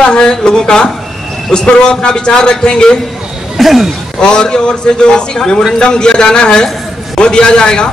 हुआ है लोगों का उस पर वो अपना विचार रखेंगे। और की ओर से जो मेमोरेंडम दिया जाना है वो दिया जाएगा।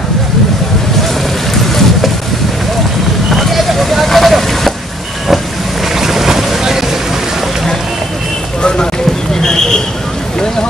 ये अच्छा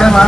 हुआ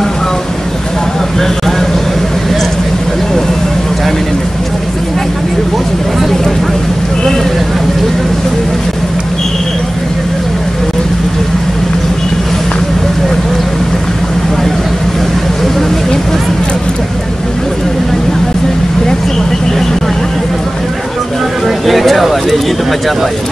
ले ये तो बचा पाए ये तो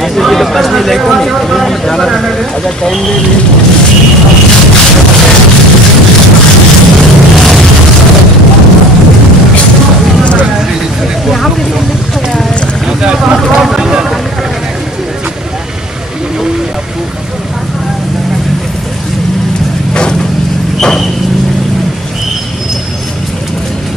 बस नहीं लेते नहीं अगर टाइम ले ले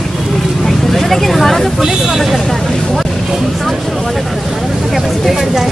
लेकिन हमारा जो पुलिस वाला करता है। बहुत कैपेसिटी बढ़ जाए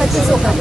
पच्चीस का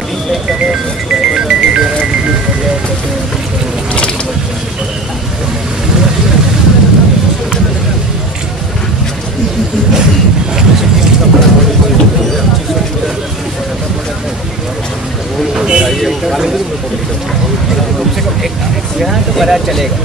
यहाँ तो बड़ा चलेगा।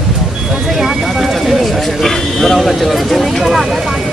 अच्छा बड़ा वाला चलेगा नहीं पता आता पाँच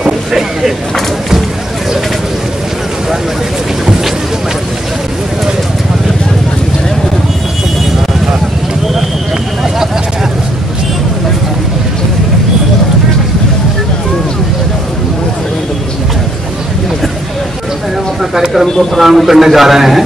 हम अपना कार्यक्रम को प्रारंभ करने जा रहे हैं।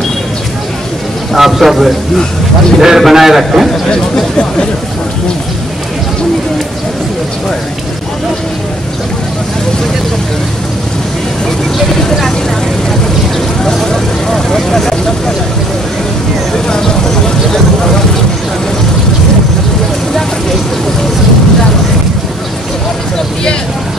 आप सब धैर्य बनाए रखें।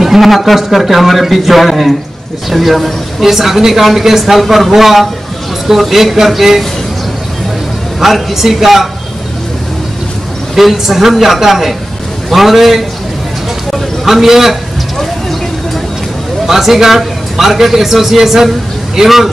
इतना कष्ट करके हमारे बीच जो आए हैं, इसके लिए हमें इस अग्निकांड के स्थल पर हुआ, उसको देख करके हर किसी का दिल सहम जाता है। और हम यह पासीघाट मार्केट एसोसिएशन एवं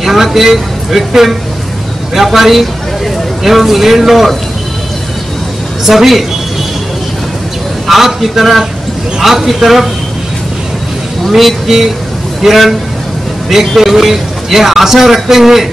यहाँ के विक्टिम व्यापारी एवं लैंडलॉर्ड सभी आपकी तरफ़ आपकी तरफ़ उम्मीद की किरण देखते हुए यह आशा रखते हैं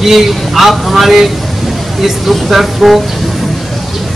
कि आप हमारे इस दुख दर्द को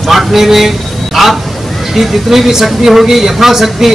बांटने में आपकी जितनी भी शक्ति होगी, यथाशक्ति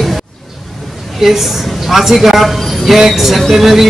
इस फांसीघाट यह एक सेंटेनरी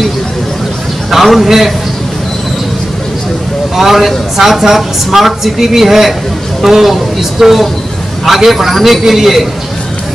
टाउन है। और साथ साथ स्मार्ट सिटी भी है। तो इसको आगे बढ़ाने के लिए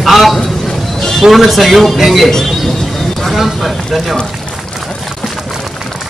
आप पूर्ण सहयोग देंगे। धन्यवाद।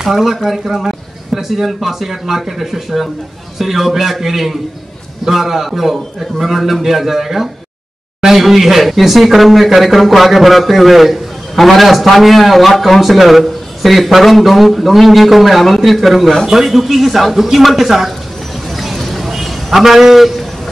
अगला कार्यक्रम है president Pasighat market association Shri Obiya Kering द्वारा को एक मेमोरेंडम दिया जाएगा। नहीं हुई है। इसी क्रम में कार्यक्रम को आगे बढ़ाते हुए हमारे स्थानीय वार्ड काउंसिलर श्री तरुण डोमिंग जी को मैं आमंत्रित करूँगा। बड़ी दुखी के साथ, दुखी मन के साथ हमारे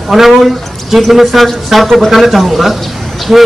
ऑनरेबल चीफ मिनिस्टर साहब को बताना चाहूँगा कि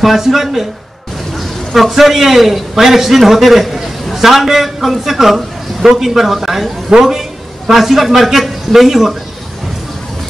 फांसीगंज में अक्सर ये फायर एक्सीडेंट होते रहते साल में कम से कम दो तीन बार होता है। वो भी फांसीगंज मार्केट में ही होता है।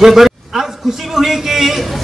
ये बड़ी आज खुशी भी हुई कि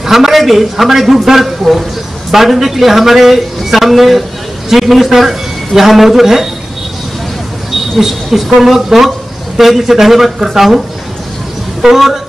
हमारे बीच, हमारे दुख दर्द को बांटने के लिए हमारे सामने चीफ मिनिस्टर यहाँ मौजूद है। इस, इसको मैं बहुत तेज़ी से धन्यवाद करता हूँ। और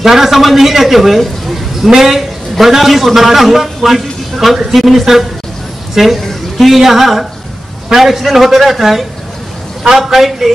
ज़्यादा समय नहीं लेते हुए मैं बजा मानता हूँ चीफ मिनिस्टर से कि यहाँ फायर एक्सीडेंट होते रहता है। आप काइंडली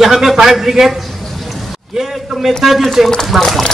यहाँ में फायर ब्रिगेड ये तो मैं तहे दिल से माँगता हूँ।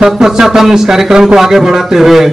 तत्पश्चात हम इस कार्यक्रम को आगे बढ़ाते हुए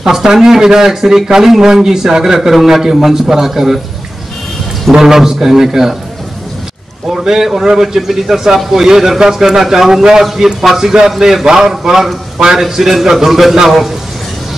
स्थानीय विधायक श्री कालिंग मोहन जी से आग्रह करूँगा कि मंच पर आकर दो लफ्ज कहने का। और मैं ऑनरेबल चीफ मिनिस्टर साहब को ये दरखास्त करना चाहूँगा कि पासीघाट में बार बार फायर एक्सीडेंट का दुर्घटना हो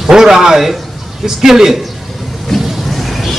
हो रहा है। इसके लिए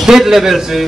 स्टेट लेवल से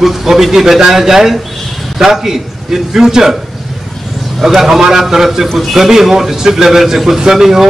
कुछ कमिटी बैठाया जाए ताकि इन फ्यूचर अगर हमारा तरफ़ से कुछ कमी हो डिस्ट्रिक्ट लेवल से कुछ कमी हो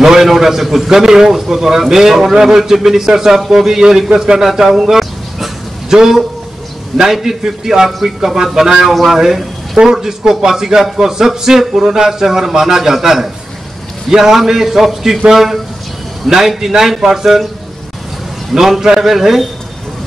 लॉ एंड ऑर्डर से कुछ कमी हो उसको थोड़ा मैं ऑनरेबल चीफ मिनिस्टर साहब को भी ये रिक्वेस्ट करना चाहूँगा। जो 1950 आर्थिक का बाद बनाया हुआ है और जिसको पासीघाट को सबसे पुराना शहर माना जाता है यहाँ में शॉपकीपर 99 परसेंट नॉन ट्राइबल है।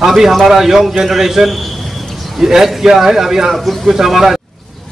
अभी हमारा यंग जनरेशन ऐड किया है अभी कुछ कुछ हमारा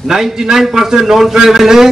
99 परसेंट नॉन ट्राइबल है।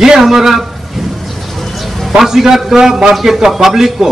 ये हमारा पासीघाट का, मार्केट का पब्लिक को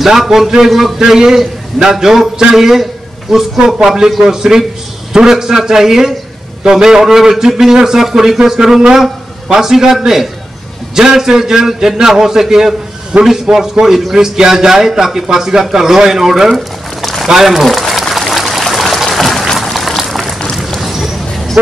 ना कॉन्ट्रैक्ट वर्क चाहिए, ना जॉब चाहिए, उसको पब्लिक को सिर्फ़ सुरक्षा चाहिए। तो मैं ऑनरेबल चीफ मिनिस्टर साहब को रिक्वेस्ट करूँगा पासीघाट में जल्द से जल्द जितना हो सके पुलिस फोर्स को इंक्रीज किया जाए, ताकि पासीघाट का लॉ एंड ऑर्डर कायम हो।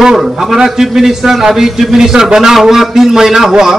और हमारा चीफ मिनिस्टर अभी चीफ मिनिस्टर बना हुआ, तीन महीना हुआ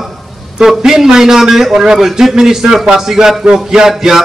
तो तीन महीना में ऑनरेबल चीफ मिनिस्टर पासीघाट को क्या दिया,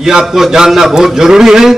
ये आपको जानना बहुत ज़रूरी है।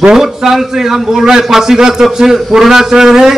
बहुत साल से हम बोल रहे हैं पासीघाट सबसे पुराना शहर है,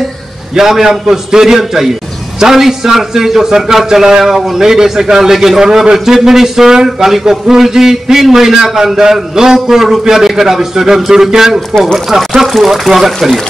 यहाँ में हमको स्टेडियम चाहिए। चालीस साल से जो सरकार चलाया, वो नहीं दे सका, लेकिन honourable chief minister Kalikho Pul ji तीन महीना के अंदर नौ करोड़ रुपया देकर अब स्टेडियम शुरू किया, उसको आप सब स्वागत करिए।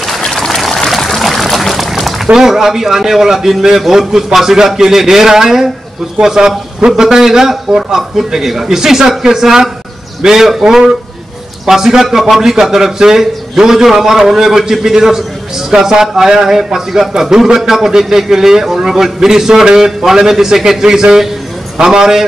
और अभी आने वाला दिन में बहुत कुछ पासीघाट के लिए दे रहा है। उसको सब खुद बताएगा और आप खुद देखेगा इसी सब के साथ मैं और पासीघाट का पब्लिक का तरफ़ से जो जो हमारा ऑनरेबल चीफ मिनिस्टर का साथ आया है, पासीघाट का दुर्घटना को देखने के लिए ऑनरेबल मिनिस्टर है पार्लियामेंट्री सेक्रेटरी से हमारे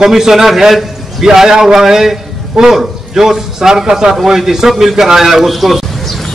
कमिश्नर हेल्थ भी आया हुआ है और जो सर का साथ वो थी, सब मिलकर आया है उसको।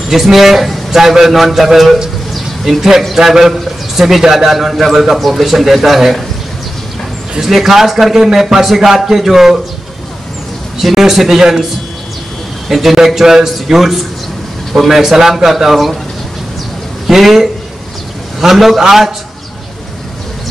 जिसमें tribal non tribal in fact tribal से भी ज़्यादा नॉन ट्राइबल का पॉपुलेशन देता है। इसलिए खास करके मैं पासीघाट के जो सीनियर सिटीजन्स इंटेलेक्चुअल्स यूथ्स को मैं सलाम करता हूँ कि हम लोग आज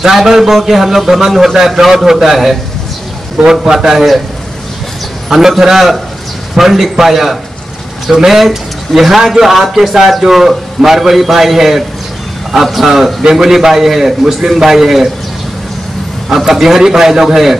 ट्राइबल बोल के हम लोग घमंड होता है प्राउड होता है, वोट पाता है। हम लोग थोड़ा पढ़ लिख पाया। तो मैं यहाँ जो आपके साथ जो मारवाड़ी भाई है आपका बेंगोली भाई है, मुस्लिम भाई है, आपका बिहारी भाई लोग है।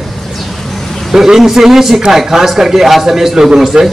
तो इनसे ही सीखा है, खास करके आसामीज लोगों से।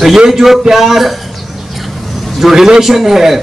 तो ये जो प्यार, जो रिलेशन है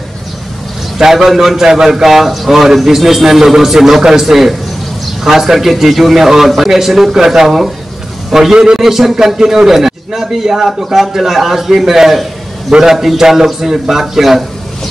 ट्राइबल नॉन ट्राइबल का और बिजनेसमैन लोगों से लोकल से, खास करके तीजू में और मैं करता हूँ। और ये रिलेशन कंटिन्यू रहना। जितना भी यहाँ दुकान चला, आज भी मैं बुरा तीन चार लोग से बात किया।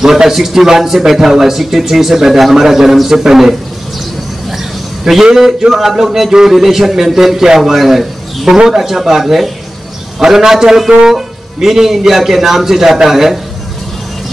वो था सिक्सटी वन से बैठा हुआ है सिक्सटी थ्री से बैठा हमारा जन्म से पहले। तो ये जो आप लोग ने जो रिलेशन मेंटेन किया हुआ है, बहुत अच्छा बात है। अरुणाचल को मिनी इंडिया के नाम से जाता है,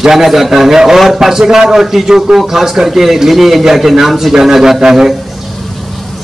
जाना जाता है, और पासीघाट और टीजू को खास करके मिनी इंडिया के नाम से जाना जाता है।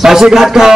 पासीघाट का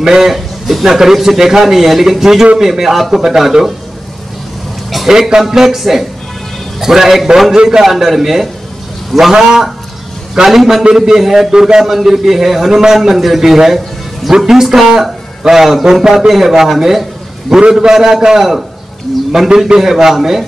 मैं इतना करीब से देखा नहीं है, लेकिन तीजू में मैं आपको बता दो। एक कॉम्प्लेक्स है। पूरा एक बाउंड्री का अंदर में, वहाँ काली मंदिर भी है, दुर्गा मंदिर भी है, हनुमान मंदिर भी है, बुद्धिस्ट का गुम्फा भी है वहाँ में, गुरुद्वारा का मंदिर भी है वहाँ में।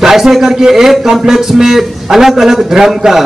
तो ऐसे करके एक कॉम्प्लेक्स में अलग अलग धर्म का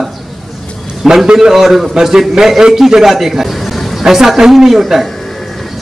मंदिर और मस्जिद में एक ही जगह देखा है। ऐसा कहीं नहीं होता है।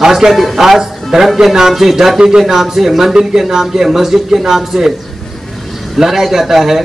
आज के, आज धर्म के नाम से, जाति के नाम से, मंदिर के नाम के मस्जिद के नाम से लड़ाया जाता है।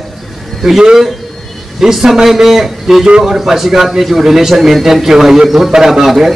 तो ये इस समय में तेजो और पासीघाट ने जो रिलेशन मेंटेन किया हुआ ये बहुत बड़ा बात है।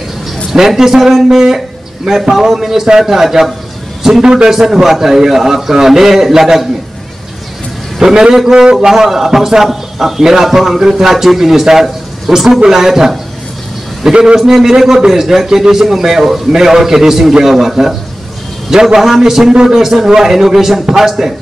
97 में मैं पावर मिनिस्टर था, जब सिंधु दर्शन हुआ था ये आपका लेह लद्दाख में। तो मेरे को वहाँ अपंग साहब मेरा अपंग अंकल था चीफ मिनिस्टर उसको बुलाया था। लेकिन उसने मेरे को भेज दिया, के डी सिंह मैं मैं और के डी सिंह गया हुआ था। जब वहाँ में सिंधु दर्शन हुआ इनोग्रेशन फ़र्स्ट है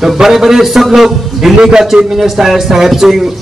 तो बड़े बड़े सब लोग, दिल्ली का चीफ मिनिस्टर साहेब सिंह,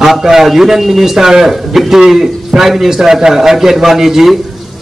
आपका union minister, deputy prime minister था अर के अडवाणी जी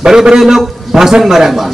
बड़े बड़े लोग भाषण मारा वहाँ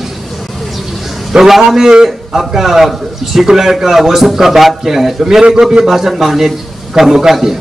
तो वहाँ में आपका सिकुलर का, वो सब का बात किया है तो मेरे को भी भाषण मारने का मौका दिया।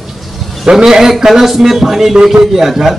तो मैं एक कलश में पानी लेके गया था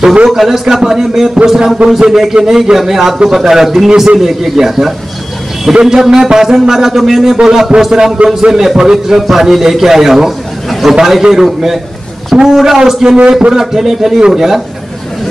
तो वो कलश का पानी मैं पोस्टराम कुंड से लेके नहीं गया, मैं आपको बता रहा दिल्ली से लेके गया था। लेकिन जब मैं भाषण मारा तो मैंने बोला, पोस्टराम कुंड से मैं पवित्र पानी लेके आया हूँ? भाई के रूप में पूरा उसके लिए पूरा ठेले ठेली हो गया।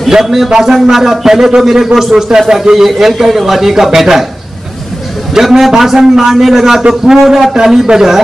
जब मैं भाषण मारा, पहले तो मेरे को सोचता था कि ये एल वादी का बेटा है। जब मैं भाषण मारने लगा तो पूरा ताली बजा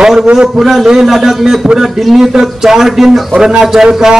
और वो पूरा लेह लद्दाख में पूरा दिल्ली तक चार दिन अरुणाचल का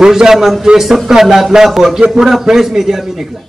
ऊर्जा मंत्री सबका लादला बोल के पूरा प्रेस मीडिया में निकला।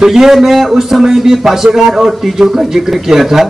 तो ये मैं उस समय भी पासीघाट और तीजू का ज़िक्र किया था,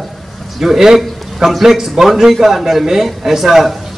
जो एक कम्प्लेक्स बाउंड्री का अंदर में ऐसा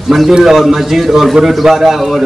मंदिर और मस्जिद और गुरुद्वारा और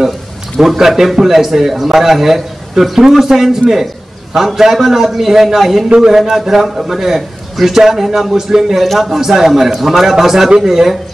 बुद्ध का टेंपल ऐसे हमारा है। तो ट्रू सेंस में हम ट्राइबल आदमी है, ना हिंदू है, ना धर्म, मैंने क्रिश्चियन है, ना मुस्लिम है, ना भाषा है हमारा। हमारा भाषा भी नहीं है।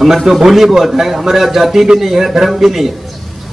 हमारे तो बोली बोलता है, हमारा जाति भी नहीं है, धर्म भी नहीं है।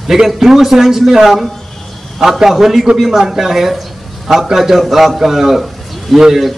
लेकिन ट्रू सेंस में हम आपका होली को भी मानता है। आपका जब, आपका ये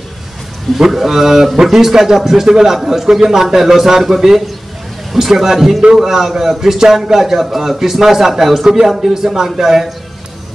बुद्धिस्ट का जब फेस्टिवल आता है, उसको भी मानता है, लोसार को भी। उसके बाद हिंदू क्रिश्चियन का जब क्रिसमस आता है, उसको भी हम दिल से मानता है।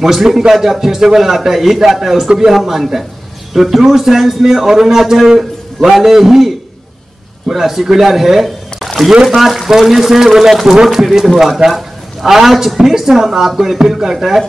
मुस्लिम का जब फेस्टिवल आता है, ईद आता है, उसको भी हम मानते हैं। तो ट्रू सेंस में अरुणाचल वाले ही पूरा सिकुलर है। ये बात बोलने से वो लोग बहुत प्रेरित हुआ था। आज फिर से हम आपको अपील करता है।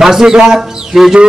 पासीघाट जो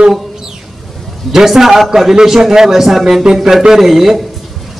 जैसा आपका रिलेशन है, वैसा मेंटेन करते रहिए।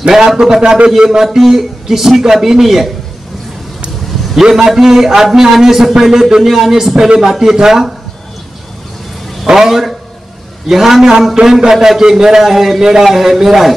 मैं आपको बता दूँ, ये माटी किसी का भी नहीं है। ये माटी आदमी आने से पहले, दुनिया आने से पहले माटी था। और यहाँ में हम क्लेम करता है कि मेरा है मेरा है मेरा है।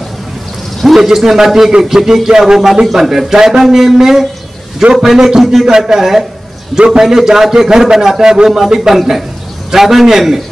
ये जिसने माटी की खेती किया, वो मालिक बनता है। ट्राइबल नेम में जो पहले खेती करता है, जो पहले जाके घर बनाता है, वो मालिक बनता है। ट्राइबल नेम में।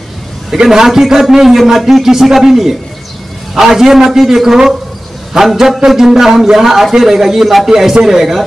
लेकिन हकीकत में ये माटी किसी का भी नहीं है। आज ये माटी देखो, हम जब तक ज़िंदा, हम यहाँ आते रहेगा, ये माटी ऐसे रहेगा,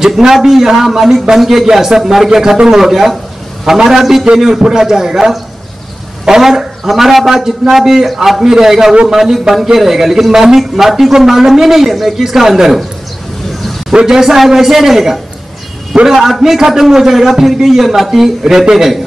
जितना भी यहाँ मालिक बन के गया, सब मर गया, खत्म हो गया, हमारा भी टेन्यूर पूरा जाएगा। और हमारा बात जितना भी आदमी रहेगा, वो मालिक बन के रहेगा। लेकिन मालिक माटी को मालूम ही नहीं है, मैं किसका अंदर हूँ। वो जैसा है वैसे रहेगा। पूरा आदमी खत्म हो जाएगा, फिर भी ये माटी रहते रहेगा।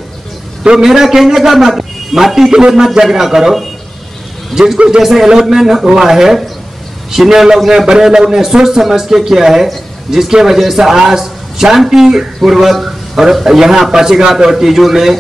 तो मेरा कहने का माटी माटी के लिए मत झगड़ा करो। जिसको जैसे अलॉटमेंट हुआ है, सीनियर लोग ने, बड़े लोग ने सोच समझ के किया है, जिसके वजह से आज शांति पूर्वक और यहाँ पासीघाट और तीजू में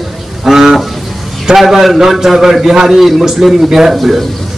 ट्राइबल नॉन ट्राइबल बिहारी, मुस्लिम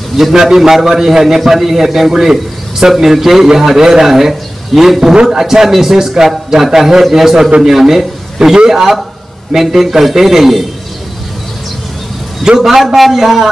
जितना भी मारवाड़ी है, नेपाली है, बेंगोली, सब मिलके यहाँ रह रहा है। ये बहुत अच्छा मैसेज का जाता है देश और दुनिया में। तो ये आप मेंटेन करते रहिए। जो बार बार यहाँ,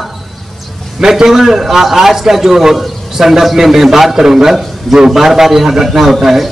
मैं केवल आज का जो संदर्भ में मैं बात करूँगा, जो बार बार यहाँ घटना होता है,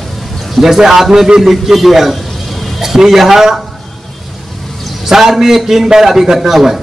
जैसे आपने भी लिख के दिया कि यहाँ साल में तीन बार अभी घटना हुआ है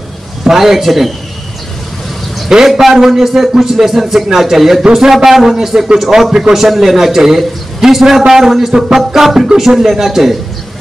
फायर एक्सीडेंट एक बार होने से कुछ लेसन सीखना चाहिए, दूसरा बार होने से कुछ और प्रिकॉशन लेना चाहिए, तीसरा बार होने से पक्का प्रिकॉशन लेना चाहिए।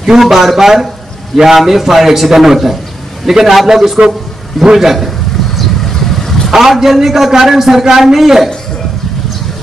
क्यों बार बार यहाँ में फायर एक्सीडेंट होता है? लेकिन आप लोग इसको भूल जाते हैं। आग जलने का कारण सरकार नहीं है।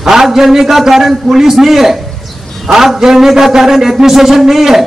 आग जलने का कारण पुलिस नहीं है। आग जलने का कारण एडमिनिस्ट्रेशन नहीं है।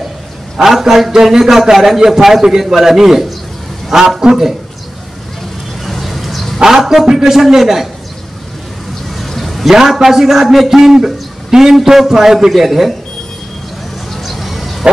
आग का जलने का कारण ये फायर ब्रिगेड वाला नहीं है। आप खुद है। आपको प्रिकॉशन लेना है। यहाँ पासीघाट में तीन तीन तो फायर ब्रिगेड है।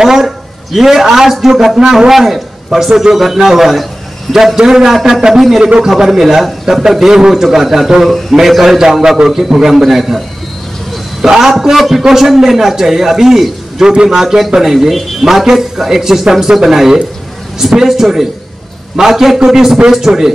और ये आज जो घटना हुआ है, परसों जो घटना हुआ है जब जल रहा था तभी मेरे को खबर मिला। तब तक देर हो चुका था तो मैं कल जाऊँगा बोल के प्रोग्राम बनाया था। तो आपको प्रिकॉशन लेना चाहिए। अभी जो भी मार्केट बनेंगे मार्केट एक सिस्टम से बनाए स्पेस छोड़े मार्केट को भी स्पेस छोड़े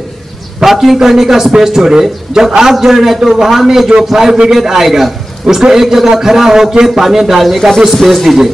पार्किंग करने का स्पेस छोड़े जब आग जल रहा तो वहाँ में जो फायर ब्रिगेड आएगा, उसको एक जगह खड़ा होके पानी डालने का भी स्पेस दीजिए।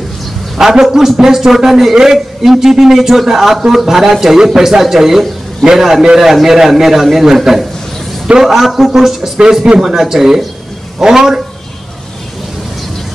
आप लोग कुछ स्पेस छोटा नहीं, एक इंची भी नहीं छोटा आपको भाड़ा चाहिए, पैसा चाहिए। मेरा मेरा मेरा मेरा मेरा लड़ता है। तो आपको कुछ स्पेस भी होना चाहिए। और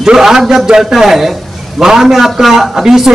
जो आग जब जलता है, वहाँ में आपका अभी से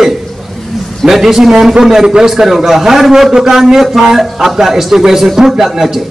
मैं डीसी मैम को मैं रिक्वेस्ट करूँगा, हर वो दुकान में फायर आपका स्टिग्वेशन खुद रखना चाहिए।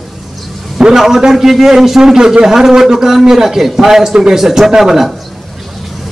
पूरा ऑर्डर कीजिए इंश्योर कीजिए, हर वो दुकान में रखे। फायर एक्सटिंग्विशर छोटा वाला।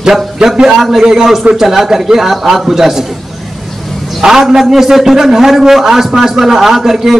जब जब भी आग लगेगा, उसको चला करके आप आग बुझा सके। आग लगने से तुरंत हर वो आसपास वाला आ करके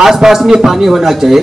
आसपास में पानी होना चाहिए।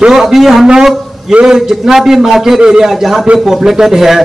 तो अभी हम लोग, ये जितना भी मार्केट एरिया जहाँ पे पॉपुलेटेड है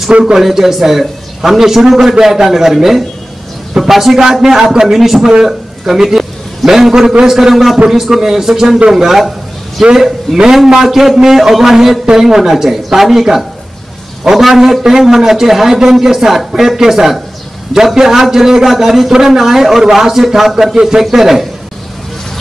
स्कूल कॉलेजेस है, हमने शुरू कर दिया था नगर में। तो पासीघाट में आपका म्यूनिसिपल कमेटी मैं उनको रिक्वेस्ट करूँगा पुलिस को मैं इंस्ट्रक्शन दूँगा कि मेन मार्केट में ओवरहेड टैंक होना चाहिए, पानी का। ओवरहेड टैंक होना चाहिए हाइड्रेन के साथ पाइप के साथ। जब भी आग जलेगा, गाड़ी तुरंत आए और वहाँ से ठाप करके फेंकते रहे।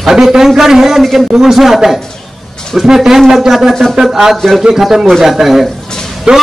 अभी टैंकर है, लेकिन दूर से आता है। उसमें टैंक लग जाता है, तब तक आग जल के खत्म हो जाता है। तो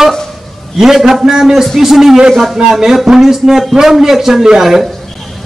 ये घटना में स्पेशली ये घटना में पुलिस ने प्रोमली एक्शन लिया है।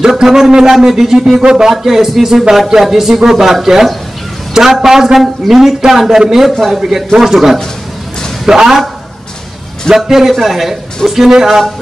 जब खबर मिला, मैं डीजीपी को बात किया एसपी से बात किया डीसी को बात किया, चार पाँच घंटे मिनट का अंदर में फायर ब्रिगेड पहुँच चुका था तो आग रहता है। उसके लिए आप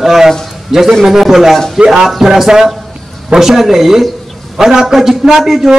जैसे मैंने बोला कि आप थोड़ा सा होशियार रहिए और आपका जितना भी जो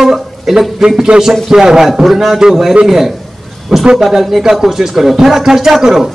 इलेक्ट्रिफिकेशन किया हुआ है, पुराना जो वायरिंग है, उसको बदलने का कोशिश करो। थोड़ा खर्चा करो।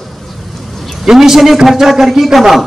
इनिशियली खर्चा करके कमाओ।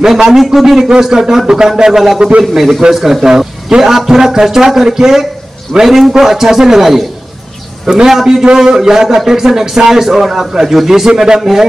मैं मालिक को भी रिक्वेस्ट करता हूँ, दुकानदार वाला को भी मैं रिक्वेस्ट करता हूँ कि आप थोड़ा खर्चा करके वायरिंग को अच्छा से लगाइए। तो मैं अभी जो यहाँ का टैक्स एंड एक्साइज और आपका जो डीसी मैडम है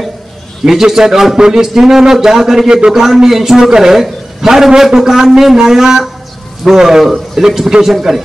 मजिस्ट्रेट और पुलिस तीनों लोग जा करके दुकान में इंश्योर करे। हर वो दुकान में नया वो इलेक्ट्रिफिकेशन करे।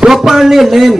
प्रॉपरली लेन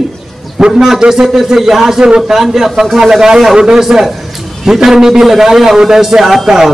पुटना जैसे तैसे यहाँ से वो टान दिया पंखा लगाया, उधर से हीटर में भी लगाया, उधर से आपका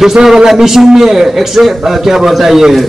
दूसरा वाला मशीन में एक्सरे क्या बोलता है ये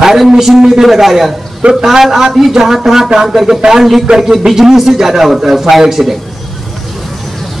आयरन मशीन में भी लगाया। तो तार आप ही जहाँ तहां टान करके, तार लीक करके बिजली से ज़्यादा होता है फायर एक्सीडेंट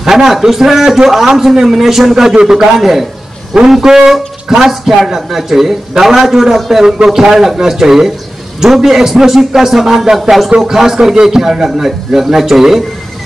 है ना? दूसरा जो आर्म्स एमिनेशन का जो दुकान है, उनको खास ख्याल रखना चाहिए। दवा जो रखता है, उनको ख्याल रखना चाहिए। जो भी एक्सप्लोसिव का सामान रखता है, उसको खास करके ख्याल रखना रखना चाहिए।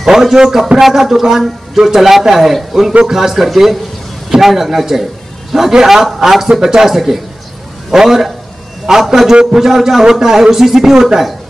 और जो कपड़ा का दुकान जो चलाता है, उनको खास करके ख्याल रखना चाहिए, ताकि आप आग से बचा सके। और आपका जो पूजा उजा होता है, उसी से भी होता है।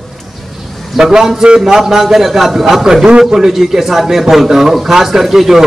भगवान से माफ़ मांग कर आप, आपका ड्यू अपोलॉजी के साथ मैं बोलता हूँ खास करके जो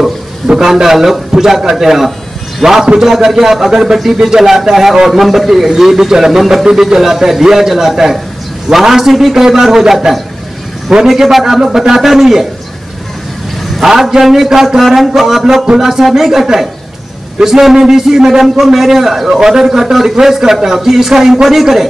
दुकानदार लोग पूजा करते हैं आप वहाँ पूजा करके आप अगरबत्ती भी जलाता है और मोमबत्ती ये भी जला मोमबत्ती भी जलाता है दिया जलाता है वहाँ से भी कई बार हो जाता है। होने के बाद आप लोग बताता नहीं है। आग जलने का कारण को आप लोग खुलासा नहीं करता है। इसलिए मैं डीसी मैडम को मेरे ऑर्डर करता हूँ रिक्वेस्ट करता हूँ कि इसका इंक्वायरी करें।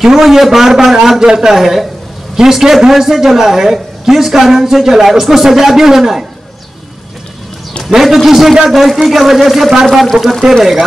क्यों ये बार बार आग जलता है? किसके घर से जला है, किस कारण से जला है, उसको सजा भी होना है। नहीं तो किसी का गलती की वजह से बार बार भुगतते रहेगा।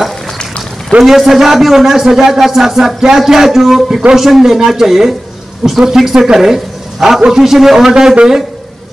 तो ये सजा भी होना है, सजा का साथ साथ क्या क्या जो प्रिकॉशन लेना चाहिए, उसको ठीक से करें। आप ऑफिशियली ऑर्डर दे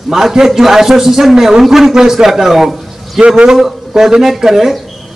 मार्केट जो एसोसिएशन में उनको रिक्वेस्ट करता हूँ कि वो कोऑर्डिनेट करे।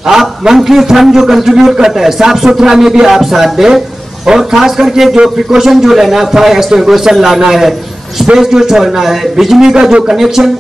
आप मंथली फंड जो कंट्रीब्यूट करता है साफ़ सुथरा में भी आप साथ दे। और खास करके जो प्रिकॉशन जो लेना है फायर एक्सटिंग्विशर लाना है स्पेस जो छोड़ना है, बिजली का जो कनेक्शन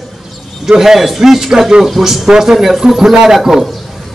जो है स्विच का जो पोर्शन है, उसको खुला रखो।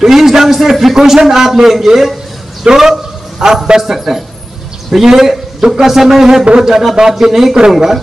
तो इस ढंग से प्रिकॉशन आप लेंगे तो आप बच सकते हैं। तो ये दुख का समय है, बहुत ज़्यादा बात भी नहीं करूँगा।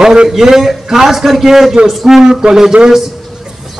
और ये खास करके जो स्कूल कॉलेजेस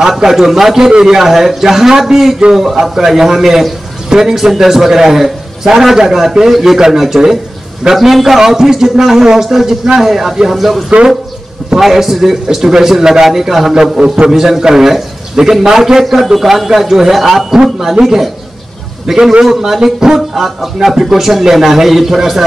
आपका जो मार्केट एरिया है, जहाँ भी जो आपका यहाँ में ट्रेनिंग सेंटर्स वगैरह है सारा जगह पे ये करना चाहिए। गवर्नमेंट का ऑफ़िस जितना है, हॉस्टल जितना है अभी हम लोग उसको फायर एक्सटिंग्विशर लगाने का हम लोग प्रोविज़न कर रहे हैं। लेकिन मार्केट का दुकान का जो है, आप खुद मालिक है। लेकिन वो मालिक खुद आप अपना प्रिकॉशन लेना है, ये थोड़ा सा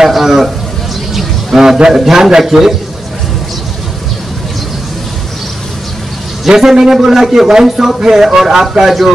ध्यान रखिए। जैसे मैंने बोला कि वाइन शॉप है और आपका जो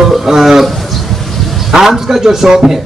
आर्म्स का जो शॉप है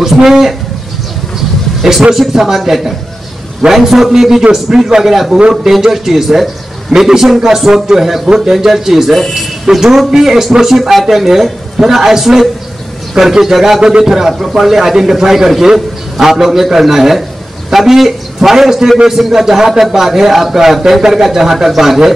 उसमें एक्सप्लोसिव सामान रहता है। वाइन शॉप में भी जो स्प्रिट वगैरह बहुत डेंजर चीज़ है। मेडिसिन का शॉप जो है, बहुत डेंजर चीज़ है। तो जो भी एक्सप्लोसिव आइटम है, थोड़ा आइसोलेट करके, जगह को भी थोड़ा प्रॉपरली आइडेंटिफाई करके आप लोग ने करना है। तभी फायर एक्सटिंग्विशिंग का जहाँ तक बात है, आपका टैंकर का जहाँ तक बात है,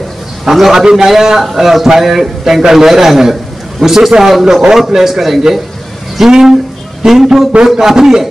हम लोग अभी नया फायर टैंकर ले रहे हैं। उसी से हम लोग और प्लेस करेंगे। तीन तीन तो बहुत काफ़ी है,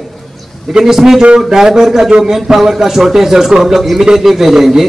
लेकिन इसमें जो ड्राइवर का, जो मेन पावर का शॉर्टेज है, उसको हम लोग इमीडिएटली भेजेंगे।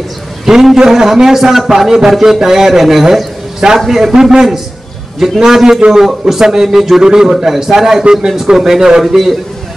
टीम जो है, हमेशा पानी भर के तैयार रहना है। साथ में इक्विपमेंट्स जितना भी जो उस समय में ज़रूरी होता है, सारा इक्विपमेंट्स को मैंने ऑलरेडी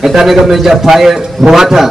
ईटानगर में जब फायर हुआ था,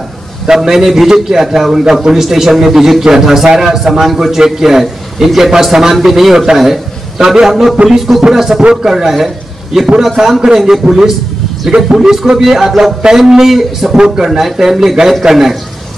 तब मैंने विज़िट किया था, उनका पुलिस स्टेशन में विज़िट किया था, सारा सामान को चेक किया है। इनके पास सामान भी नहीं होता है। तो अभी हम लोग पुलिस को पूरा सपोर्ट कर रहा है। ये पूरा काम करेंगे पुलिस लेकिन पुलिस को भी लोग टाइमली सपोर्ट करना है टाइमली गाइड करना है।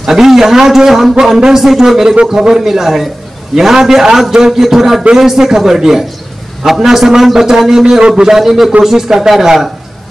अभी यहाँ जो हमको अंदर से जो मेरे को खबर मिला है, यहाँ भी आग जल के थोड़ा देर से खबर दिया अपना सामान बचाने में और बुझाने में कोशिश करता रहा,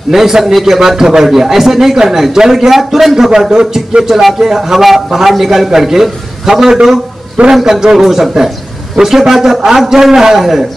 नहीं सकने के बाद खबर दिया। ऐसे नहीं करना है। जल गया, तुरंत खबर दो चिक्के चला के हवा बाहर निकल करके खबर दो, तुरंत कंट्रोल हो सकता है। उसके बाद जब आग जल रहा है,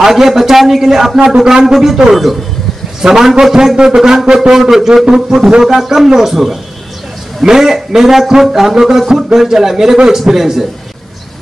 आगे बचाने के लिए अपना दुकान को भी तोड़ दो। सामान को फेंक दो दुकान को तोड़ दो जो टूट फूट होगा कम लॉस होगा। मैं मेरा खुद हम लोग का खुद घर चला मेरे को एक्सपीरियंस है।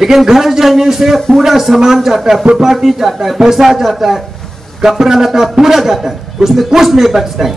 लेकिन घर जलने से पूरा सामान जाता है प्रॉपर्टी जाता है पैसा जाता है कपड़ा लता पूरा जाता है उसमें कुछ नहीं बचता है।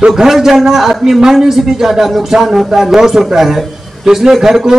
तो घर जलना आदमी मरने से भी ज़्यादा नुकसान होता है लॉस होता है। तो इसलिए घर को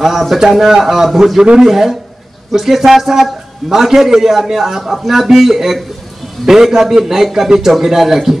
आ, बचाना आ, बहुत ज़रूरी है। उसके साथ साथ मार्केट एरिया में आप अपना भी एक डे का भी नाइट का भी चौकीदार रखे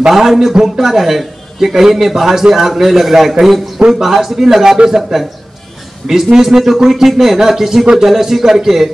बाहर में घूमता रहे कि कहीं में बाहर से आग नहीं लग रहा है, कहीं कोई बाहर से भी लगा भी सकता है। बिज़नेस में तो कोई ठीक नहीं है ना, किसी को जलसी करके,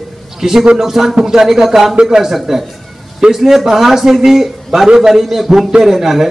किसी को नुकसान पहुँचाने का काम भी कर सकता है। इसलिए बाहर से भी बारी बारी में घूमते रहना है।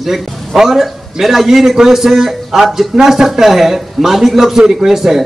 देख, और मेरा ये रिक्वेस्ट है, आप जितना सकता है, मालिक लोग से रिक्वेस्ट है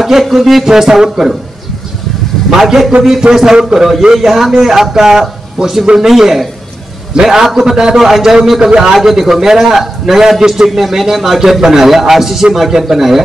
मार्केट को भी फेस आउट करो। मार्केट को भी फेस आउट करो। ये यहाँ में आपका पॉसिबल नहीं है। मैं आपको बता दो अंजाऊ में कभी आगे देखो, मेरा नया डिस्ट्रिक्ट में मैंने मार्केट बनाया आरसीसी मार्केट बनाया।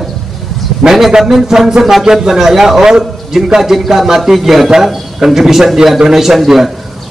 मैंने गवर्नमेंट फंड से मार्केट बनाया और जिनका जिनका माती गया था कंट्रीब्यूशन दिया डोनेशन दिया,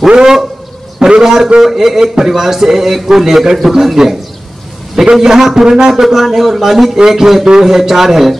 वो परिवार को एक एक परिवार से एक एक को लेकर दुकान दिया। लेकिन यहाँ पुराना दुकान है और मालिक एक है, दो है, चार है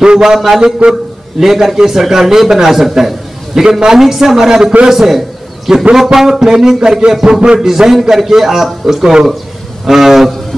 तो वह मालिक को लेकर के सरकार नहीं बना सकता है। लेकिन मालिक से हमारा रिक्वेस्ट है कि प्रॉपर प्लानिंग करके प्रॉपर डिज़ाइन करके आप उसको आ,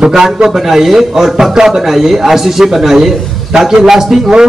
दुकान को बनाइए और पक्का बनाइए आरसीसी बनाइए ताकि लास्टिंग हो।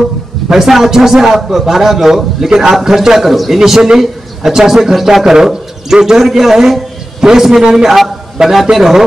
पैसा अच्छा से आप भाड़ा लो लेकिन आप खर्चा करो। इनिशियली अच्छा से खर्चा करो। जो जड़ गया है फेस मिनट में आप बनाते रहो।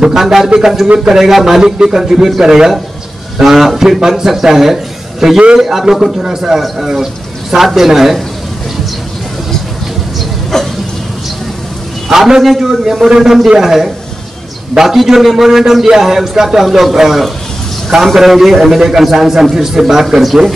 दुकानदार भी कंट्रीब्यूट करेगा मालिक भी कंट्रीब्यूट करेगा आ, फिर बन सकता है। तो ये आप लोग को थोड़ा सा आ, साथ देना है। आप लोग ने जो मेमोरेंडम दिया है, बाकी जो मेमोरेंडम दिया है, उसका तो हम लोग काम करेंगे एमएलए कंसान से हम फिर से बात करके।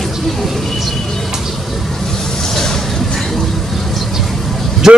जो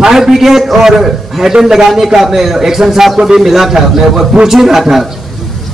फायर ब्रिगेड और हेडन लगाने का मैं एक्शन साहब को भी मिला था, मैं वो पूछ ही रहा था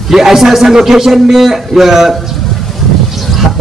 कि ऐसा ऐसा लोकेशन में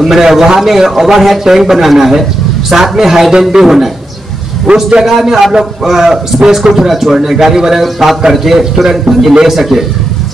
मेरे वहाँ में ओवरहेड टैंक बनाना है, साथ में हाइडेन भी होना है। उस जगह में आप लोग स्पेस को थोड़ा छोड़ना है गाड़ी वाला पाप करके तुरंत पानी ले सके।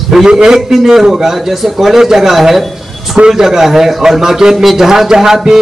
तो ये एक भी नहीं होगा, जैसे कॉलेज जगह है स्कूल जगह है, और मार्केट में जहाँ जहाँ भी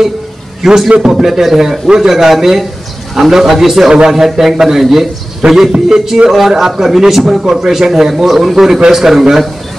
ह्यूजली पॉपुलेटेड है, वो जगह में हम लोग अभी से ओवरहेड टैंक बनाएँगे। तो ये पीएचई और आपका म्यूनिसिपल कॉरपोरेशन है वो उनको रिक्वेस्ट करूँगा,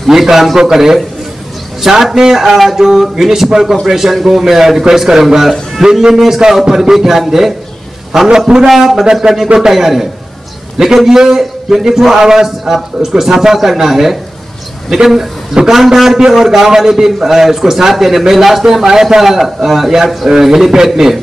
ये काम को करे। साथ में जो म्यूनिसिपल कॉरपोरेशन को मैं रिक्वेस्ट करूँगा क्लीनलीनेस का ऊपर भी ध्यान दे। हम लोग पूरा मदद करने को तैयार है। लेकिन ये 24 फोर आवर्स आप उसको सफ़ा करना है। लेकिन दुकानदार भी और गाँव वाले भी इसको साथ देने। मैं लास्ट टाइम आया था यार हेलीपैड में।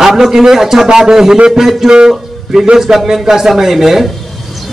आप लोग के लिए अच्छा बात है हेलीपैड जो प्रीवियस गवर्नमेंट का समय में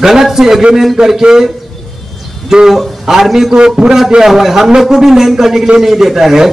गलत से एग्रीमेंट करके जो आर्मी को पूरा दिया हुआ है, हम लोग को भी लैंड करने के लिए नहीं देता है।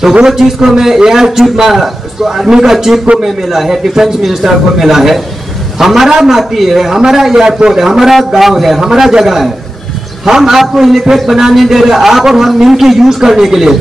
तो वो चीज़ को मैं एयर चीफ उसको आर्मी का चीफ को मैं मिला है डिफेंस मिनिस्टर को मिला है। हमारा माटी है, हमारा एयरपोर्ट है, हमारा गाँव है, हमारा जगह है। हम आपको हेलीपैड बनाने दे रहे आप और हम मिलकर यूज़ करने के लिए।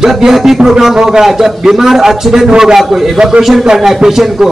जब वीआईपी प्रोग्राम होगा, जब बीमार एक्सीडेंट होगा, कोई एवोकेशन करना है पेशेंट को,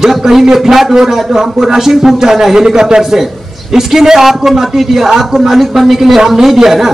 जब कहीं में फ्लड हो रहा है तो हमको राशन पहुंचाना है हेलीकॉप्टर से। इसके लिए आपको माटी दिया, आपको मालिक बनने के लिए हम नहीं दिया ना।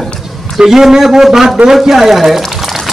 तो ये मैं वो बात बोल के आया है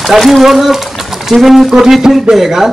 तभी वो लोग सिविल को भी फिर देगा।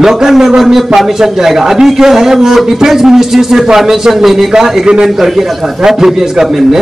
लोकल लेवल में परमिशन जाएगा। अभी क्या है, वो डिफेंस मिनिस्ट्री से परमिशन लेने का एग्रीमेंट करके रखा था प्रीवियस गवर्नमेंट ने।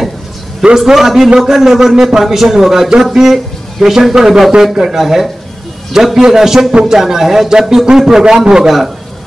तो उसको अभी लोकल लेवल में परमिशन होगा, जब भी पेशेंट को एवोकुएट करना है, जब भी राशन पहुंचाना है, जब भी कोई प्रोग्राम होगा,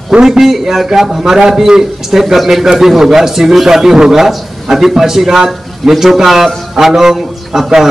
कोई भी का हमारा भी स्टेट गवर्नमेंट का भी होगा सिविल का भी होगा, अभी पासीघाट मेचोका आलोंग, आपका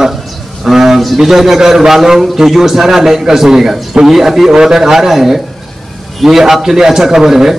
विजयनगर वालोंग तेजूर सारा लाइन कर सकेगा तो ये अभी ऑर्डर आ रहा है। ये आपके लिए अच्छा खबर है।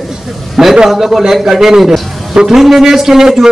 मैं तो हम लोग को लाइन करने नहीं दे तो क्लीनलीनेस के लिए जो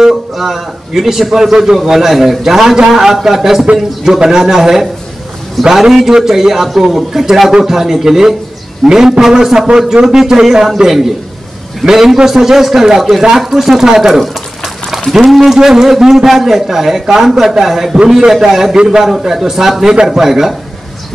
म्यूनिसिपल को जो बोला है, जहाँ जहाँ आपका डस्टबिन जो बनाना है, गाड़ी जो चाहिए आपको कचरा को उठाने के लिए मेन पावर सपोर्ट जो भी चाहिए हम देंगे। मैं इनको सजेस्ट कर रहा हूँ कि रात को सफ़ा करो। दिन में जो है भीड़ भाड़ रहता है, काम करता है, धूली रहता है भीड़ भाड़ होता है तो साफ़ नहीं कर पाएगा।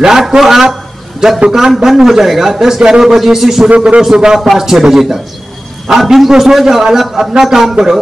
रात को आप जब दुकान बंद हो जाएगा, दस ग्यारह बजे से शुरू करो सुबह पाँच छह बजे तक। आप दिन को सो जाओ, अलग अपना काम करो,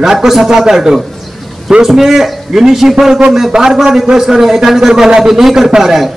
रात को सफ़ा कर दो। तो उसमें म्यूनिसिपल को मैं बार बार रिक्वेस्ट कर रहा हूँ ईटानगर वाला अभी नहीं कर पा रहा है।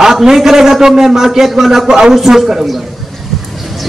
आप नहीं करेगा तो मैं मार्केट वाला को आउटसोर्स करूँगा।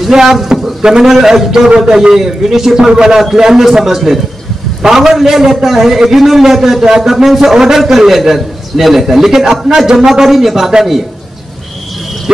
इसलिए आप कम्युनल क्या बोलते हैं, ये म्यूनिसिपल वाला क्लियरली समझ लेते पावर ले लेता है एग्रीमेंट ले लेता है गवर्नमेंट से ऑर्डर कर लेता ले लेता है। लेकिन अपना ज़िम्मेदारी निभाता नहीं है।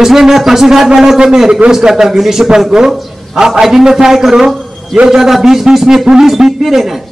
इसलिए मैं पासीघाट वालों को मैं रिक्वेस्ट करता हूँ म्यूनिसिपल को। आप आइडेंटिफाई करो, ये ज़्यादा बीच बीच में पुलिस बीच भी रहना है।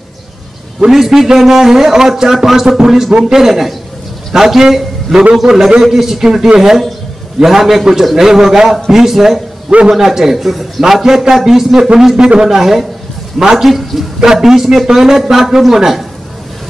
पुलिस भी रहना है और चार, पाँच तो पुलिस घूमते रहना है। ताकि लोगों को लगे कि सिक्योरिटी है, यहाँ में कुछ नहीं होगा पीस है, वो होना चाहिए। तो मार्केट का बीच में पुलिस भी होना है मार्केट का बीच में टॉयलेट बाथरूम होना है।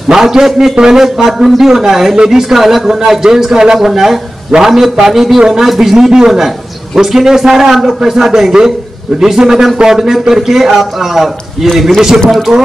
मार्केट में टॉयलेट बाथरूम भी होना है लेडीज़ का अलग होना है जेंट्स का अलग होना है वहाँ में पानी भी होना है बिजली भी होना है। उसके लिए सारा हम लोग पैसा देंगे। तो डीसी मैडम कोऑर्डिनेट करके आप आ, ये म्यूनिसिपल को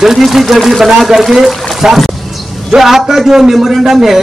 जल्दी से जल्दी बना करके साफ़ जो आपका जो मेमोरेंडम है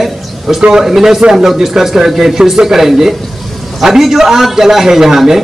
उसको एमएलए से हम लोग डिस्कस करके फिर से करेंगे। अभी जो आग जला है यहाँ में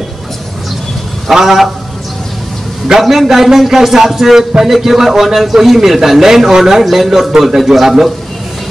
गवर्नमेंट गाइडलाइन के हिसाब से पहले केवल ओनर को ही मिलता है। लैंड ओनर लैंड लॉर्ड बोलते हैं जो आप लोग,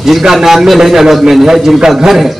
जिनका नाम में लैंड अलॉटमेंट है, जिनका घर है।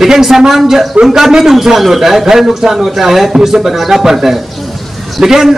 लेकिन सामान उनका भी नुकसान होता है, घर नुकसान होता है, फिर से बनाना पड़ता है। लेकिन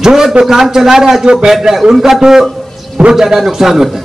जो दुकान चला रहा है, जो बैठ रहा है, उनका तो बहुत ज़्यादा नुकसान होता है।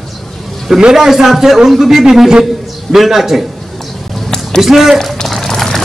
तो मेरा हिसाब से उनको भी बेनिफिट मिलना चाहिए। इसलिए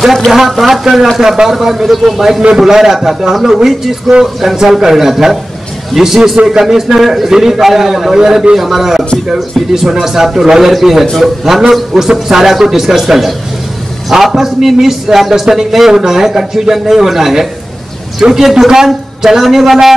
जब यहाँ बात कर रहा था बार बार मेरे को माइक में बुला रहा था तो हम लोग वही चीज़ को कंसल्ट कर रहा था। जिससे से कमिश्नर रिलीफ आया है लॉयर भी हमारा पीटी सोना साहब तो लॉयर भी है तो हम लोग उस सब सारा को डिस्कस कर रहे आपस में मिस अंडरस्टैंडिंग नहीं होना है कंफ्यूजन नहीं होना है, क्योंकि दुकान चलाने वाला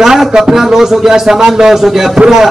का कपड़ा लॉस हो गया, सामान लॉस हो गया, पूरा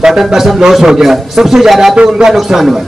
बटन बसन लॉस हो गया, सबसे ज़्यादा तो उनका नुकसान हुआ।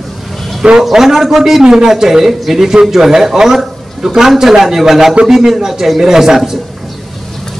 तो ओनर को भी मिलना चाहिए बेनिफिट जो है, और दुकान चलाने वाला को भी मिलना चाहिए मेरे हिसाब से।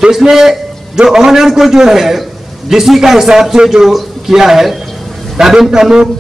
तो इसलिए जो ओनर को जो है डीसी का हिसाब से जो किया है Dabin Tamuk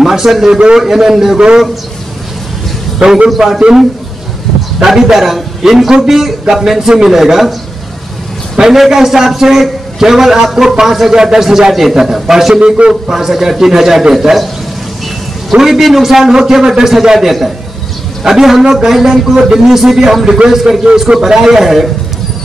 Marshal Lego M N Lego Tongul Patin Dabi Darang इनको भी गवर्नमेंट से मिलेगा। पहले का हिसाब से केवल आपको पाँच हज़ार, दस हज़ार देता था पार्शली को पाँच हज़ार, तीन हज़ार देता है। कोई भी नुकसान हो, केवल दस हज़ार देता है। अभी हम लोग गाइडलाइन को दिल्ली से भी हम रिक्वेस्ट करके इसको बढ़ाया है।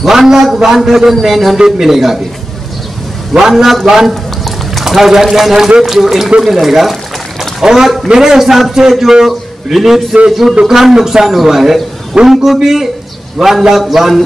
One lakh one thousand nine hundred मिलेगा अभी। One lakh one thousand nine hundred जो इनको मिलेगा। और मेरे हिसाब से जो रिलीफ से जो दुकान नुकसान हुआ है, उनको भी one lakh one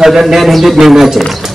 thousand nine hundred मिलना चाहिए।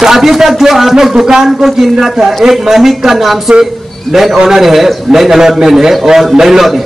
तो अभी तक जो आप लोग दुकान को गिन रहा था, एक मालिक का नाम से लैंड ओनर है लैंड अलॉटमेंट है और लैंडलॉर्ड है।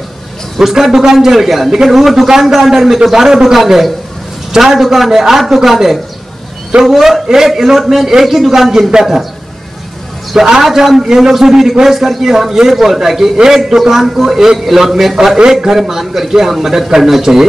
उसका दुकान जल गया, लेकिन वो दुकान का अंडर में तो बारह दुकान है, चार दुकान है, आठ दुकान है तो वो एक अलॉटमेंट एक ही दुकान गिनता था। तो आज हम ये लोग से भी रिक्वेस्ट करके हम ये बोलता है कि एक दुकान को एक अलॉटमेंट और एक घर मान करके हम मदद करना चाहिए।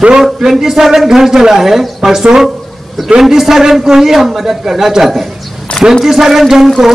तो 27 घर चला है परसों तो 27 को ही हम मदद करना चाहते हैं। 27 जन को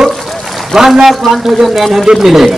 one lakh one thousand nine hundred मिलेगा।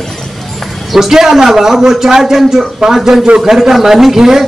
उसके अलावा वो चार जन जो, पाँच जन जो घर का मालिक है,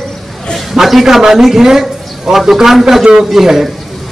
माटी का मालिक है और दुकान का जो भी है,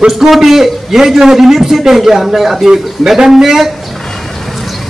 उसको भी ये जो है रिलीफ से देंगे हमने अभी। मैडम ने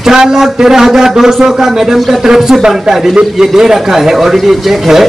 चार लाख तेरह हज़ार दो सौ का मैडम का तरफ़ से बनता है रिलीफ ये दे रखा है ऑलरेडी चेक है,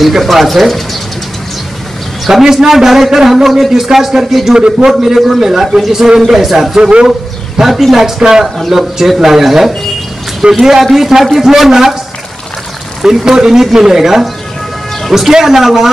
इनके पास है। कमिश्नर डायरेक्टर हम लोग ने डिस्कस करके जो रिपोर्ट मेरे को मिला 27 के हिसाब से वो 30 लाख का हम लोग चेक लाया है। तो ये अभी 34 लाख इनको रिलीफ मिलेगा। उसके अलावा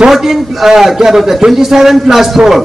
14 क्या बोलते हैं 27 प्लस फोर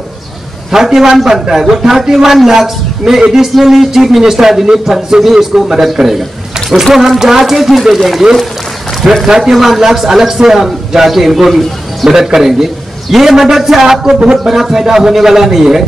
31 बनता है। वो 31 लाख में additionally chief minister relief fund से भी इसको मदद करेगा। उसको हम जाके फिर भेजेंगे थर्टी वन लाख अलग से हम जाके इनको मदद करेंगे। ये मदद से आपको बहुत बड़ा फ़ायदा होने वाला नहीं है।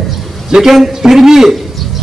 लेकिन फिर भी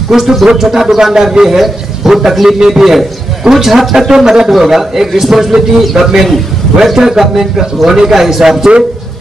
कुछ तो बहुत छोटा दुकानदार भी है, बहुत तकलीफ़ में भी है। कुछ हद तक तो मदद होगा, एक रिस्पॉन्सिबिलिटी गवर्नमेंट वेस्टर्न गवर्नमेंट होने का हिसाब से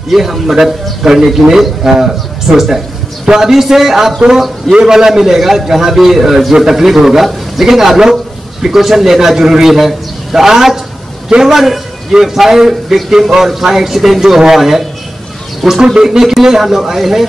ये हम मदद करने के लिए सोचता है। तो अभी से आपको ये वाला मिलेगा जहाँ भी जो तकलीफ़ होगा। लेकिन आप लोग प्रिकॉशन लेना ज़रूरी है। तो आज केवल ये फायर विक्टिम और फायर एक्सीडेंट जो हुआ है, उसको देखने के लिए हम लोग आए हैं।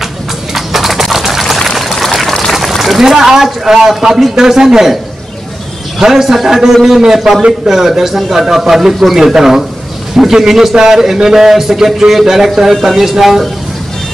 तो मेरा आज पब्लिक दर्शन है। हर सैटरडे में मैं पब्लिक दर्शन करता पब्लिक को मिलता हूँ। क्योंकि minister MLA secretary director commissioner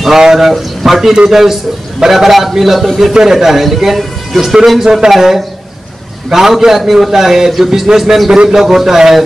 और पार्टी लीडर्स बड़ा बड़ा आदमी लोग तो मिलते रहता है। लेकिन जो स्टूडेंट्स होता है, गाँव के आदमी होता है, जो बिजनेसमैन गरीब लोग होता है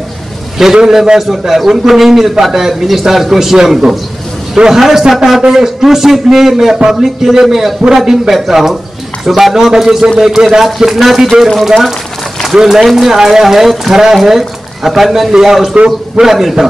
कैजुअल लेबर्स होता है, उनको नहीं मिल पाता है मिनिस्टर को सीएम को। तो हर सैटरडे एक्सक्लूसिवली मैं पब्लिक के लिए मैं पूरा दिन बैठता हूँ। सुबह नौ बजे से लेके रात कितना भी देर होगा, जो लाइन में आया है, खड़ा है, अपॉइंटमेंट लिया, उसको पूरा मिलता।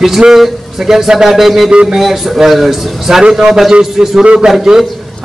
पिछले सेकेंड सैटरडे में भी मैं साढ़े नौ बजे से शुरू करके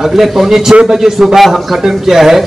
अगले पौने छः बजे सुबह हम खत्म किया है।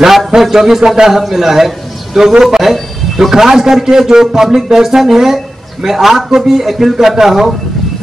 रात भर चौबीस घंटा हम मिला है। तो वो है। तो खास करके जो पब्लिक दर्शन है, मैं आपको भी अपील करता हूँ,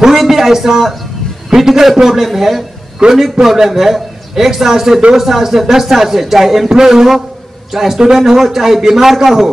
कोई भी ऐसा क्रिटिकल प्रॉब्लम है, क्रोनिक प्रॉब्लम है एक साल से, दो साल से, दस साल से, चाहे एम्प्लॉय हो, चाहे स्टूडेंट हो, चाहे बीमार का हो,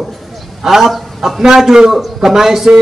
आप अपना जो कमाई से,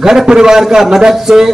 घर परिवार का मदद से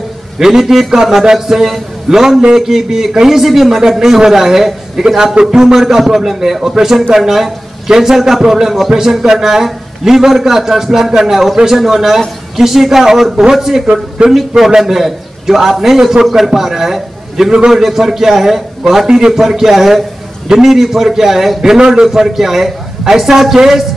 रिलेटिव का मदद से लोन लेके भी कहीं से भी मदद नहीं हो रहा है, लेकिन आपको ट्यूमर का प्रॉब्लम है ऑपरेशन करना है कैंसर का प्रॉब्लम ऑपरेशन करना है लीवर का ट्रांसप्लांट करना है ऑपरेशन होना है, किसी का और बहुत से क्रोनिक प्रॉब्लम है, जो आप नहीं अफोर्ड कर पा रहा है डिब्रूगढ़ रेफर किया है, गुवाहाटी रेफर किया है, दिल्ली रेफर किया है बेलोर रेफर किया है, ऐसा केस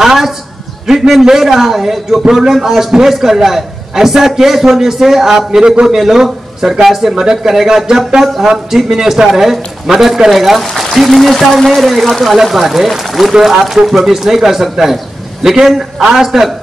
आज ट्रीटमेंट ले रहा है, जो प्रॉब्लम आज फेस कर रहा है, ऐसा केस होने से आप मेरे को मिलो, सरकार से मदद करेगा, जब तक हम चीफ मिनिस्टर है, मदद करेगा। चीफ मिनिस्टर नहीं रहेगा तो अलग बात है, वो तो आपको प्रोमिस नहीं कर सकता है। लेकिन आज तक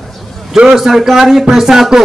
जो सरकारी पैसा को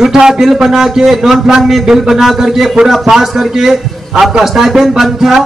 जूठा बिल बना के नॉन प्लान में बिल बना करके, पूरा पास करके आपका स्टाइपेंड बंद था,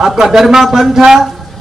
आपका दरमा बंद था,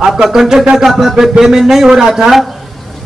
आपका कंट्रेक्टर का पेमेंट नहीं हो रहा था,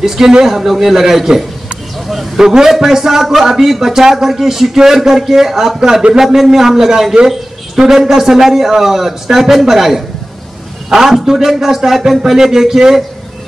इसके लिए हम लोग ने लगाई के तो वो पैसा को अभी बचा करके सिक्योर करके आपका डेवलपमेंट में हम लगाएँगे। स्टूडेंट का सैलरी स्टाइपेंड बढ़ाया। आप स्टूडेंट का स्टाइपेंड पहले देखिए,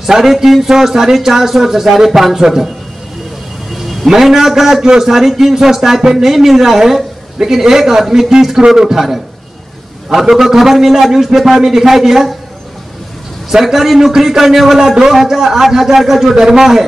साढ़े तीन सौ, साढ़े चार सौ, साढ़े पाँच सौ तक। महीना का जो साढ़े तीन सौ स्टाइपेंड नहीं मिल रहा है, लेकिन एक आदमी तीस करोड़ उठा रहा है। आप लोग को खबर मिला न्यूज़पेपर में दिखाई दिया, सरकारी नौकरी करने वाला दो हज़ार, आठ हज़ार का जो दरमा है,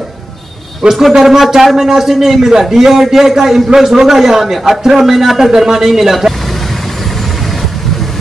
उसको दरमा चार महीना से नहीं मिला। डीआरडीए का इम्प्लॉय होगा यहाँ में, अठारह महीना तक दरमा नहीं मिला था।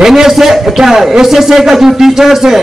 एनएसए क्या एसएसए का जो टीचर्स है,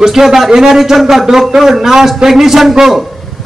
उसके बाद एनआरएचएम का डॉक्टर नर्स टेक्नीशियन को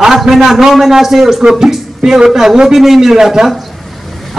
आठ महीना, नौ महीना से उसको फिक्स पे होता है, वो भी नहीं मिल रहा था।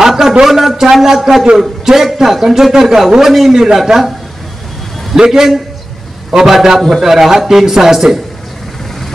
आपका दो लाख, चार लाख का जो चेक था कंट्रेक्टर का, वो नहीं मिल रहा था। लेकिन ओवरड्राफ्ट होता रहा तीन साल से।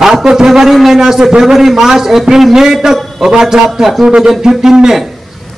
आपको फरवरी महीना से फरवरी, मार्च, अप्रैल, मई तक ओवरड्राफ्ट था 2015 में।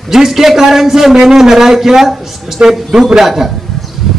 जिसके कारण से मैंने लड़ाई किया स्टेट डूब रहा था।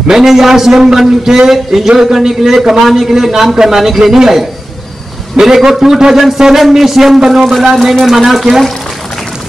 मैंने यहाँ सीएम बन के एंजॉय करने के लिए, कमाने के लिए, नाम कमाने के लिए नहीं आया। मेरे को 2007 में सीएम बनो बोला, मैंने मना किया।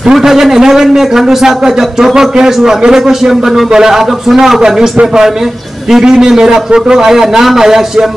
2011 में खंडू साहब का जब चौपर केस हुआ, मेरे को सीएम बनो बोला। आप लोग सुना होगा न्यूज़पेपर में टीवी में मेरा फ़ोटो आया, नाम आया सीएम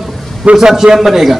साहब सीएम बनेगा।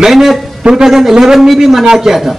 मैंने 2011 में भी मना किया था।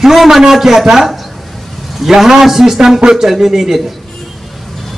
क्यों मना किया था? यहाँ सिस्टम को चलने नहीं देता।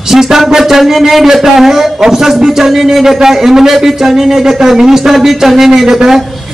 सिस्टम को चलने नहीं देता है ऑफिसर्स भी चलने नहीं देता है एमएलए भी चलने नहीं देता है मिनिस्टर भी चलने नहीं देता है।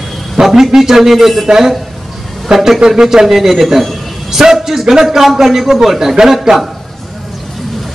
पब्लिक भी चलने नहीं देता है कंट्रेक्टर भी चलने नहीं देता है। सब चीज़ गलत काम करने को बोलता है, गलत काम।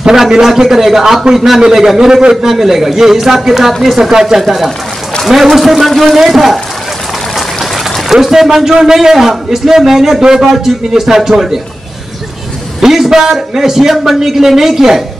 थोड़ा मिला के करेगा, आपको इतना मिलेगा, मेरे को इतना मिलेगा। ये हिसाब किताब में सरकार चलता रहा। मैं उससे मंजूर नहीं था। उससे मंजूर नहीं है हम, इसलिए मैंने दो बार चीफ मिनिस्टर छोड़ दिया। इस बार मैं सीएम बनने के लिए नहीं किया है।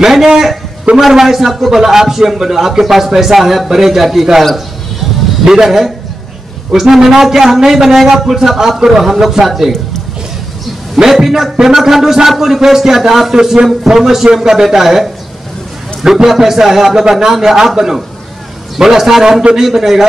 मैंने कुमार भाई साहब को बोला, आप सीएम बनो, आपके पास पैसा है, बड़े जाति का लीडर है। उसने मना किया, हम नहीं बनेगा पुल साहब, आप करो, हम लोग साथ देंगे मैं पेमा खांडू साहब को रिक्वेस्ट किया था आप तो सीएम फॉर्मर सीएम का बेटा है, रुपया पैसा है, आप लोग का नाम है, आप बनो. बोला, सर, हम तो नहीं बनेगा,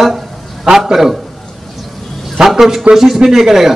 आप करो। हम कुछ कोशिश भी नहीं करेगा.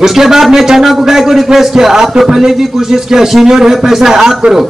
उसके बाद मैं चना कुकाई को रिक्वेस्ट किया, आप तो पहले भी कोशिश किया सीनियर है, पैसा है, आप करो।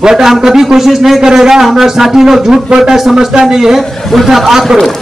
बोलता, हम कभी कोशिश नहीं करेगा, हमारा साथी लोग झूठ बोलता, समझता नहीं है उल्टा आप करो।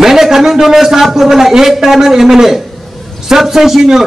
मैंने कमिंग डोलो साहब को बोला, एक टाइमर एमएलए सबसे सीनियर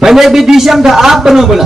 पहले भी डीसीएम था, आप बनो बोला।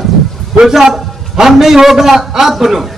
बोल साहब, हम नहीं होगा, आप बनो।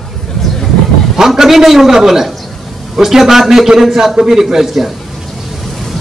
हम कभी नहीं होगा बोला। उसके बाद मैं किरण साहब को भी रिक्वेस्ट किया।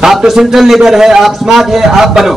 आप तो सेंट्रल लीडर है, आप स्मार्ट है, आप बनो।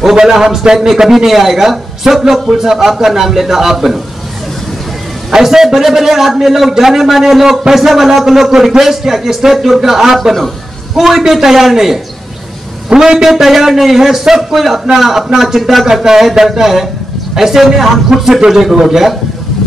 वो बोला, हम स्टेट में कभी नहीं आएगा। सब लोग पुल साहब, आपका नाम लेता, आप बनो। ऐसे बड़े बड़े आदमी लोग जाने माने लोग, पैसे वाला लोग को रिक्वेस्ट किया कि स्टेट का आप बनो। कोई भी तैयार नहीं है। कोई भी तैयार नहीं है, सब कोई अपना अपना चिंता करता है, डरता है। ऐसे में हम खुद से प्रोजेक्ट हो गया।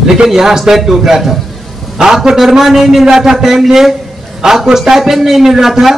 लेकिन यहाँ स्टेट टूट रहा था। आपको डरमा नहीं मिल रहा था टाइम लिए आपको स्टाइपेंड नहीं मिल रहा था।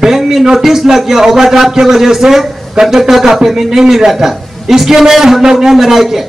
बैंक में नोटिस लग गया। ओवरड्राफ्ट की वजह से कंडक्टर का पेमेंट नहीं मिल रहा था। इसके लिए हम लोग ने लड़ाई किया।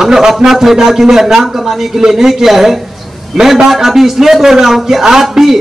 हम लोग अपना फ़ायदा के लिए, नाम कमाने के लिए नहीं किया है। मैं बात अभी इसलिए बोल रहा हूँ कि आप भी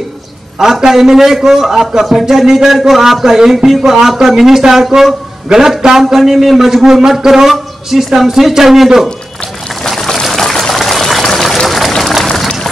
आपका एमएलए को, आपका पंचायत लीडर को, आपका एमपी को, आपका मिनिस्टर को गलत काम करने में मजबूर मत करो सिस्टम से चलने दो।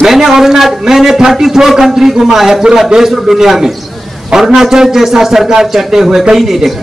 मैंने अरुणाचल मैंने 34 कंट्री घुमा है पूरा देश और दुनिया में। अरुणाचल जैसा सरकार चलते हुए कहीं नहीं देखा।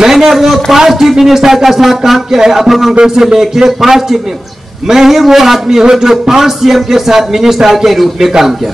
मैंने वो पाँच चीफ मिनिस्टर का साथ काम किया है अंग्रेज़ से लेके पाँच चीफ मिनिस्टर मैं ही वो आदमी हूँ जो पाँच सीएम के साथ मिनिस्टर के रूप में काम किया।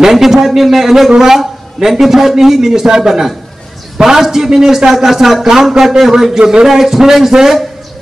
95 में मैं अलग हुआ 95 में ही मिनिस्टर बना। पाँच चीफ मिनिस्टर का साथ काम करते हुए जो मेरा एक्सपीरियंस है,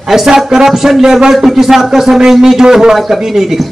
ऐसा करप्शन लेवल टूटी साहब का समय में जो हुआ कभी नहीं दिखा।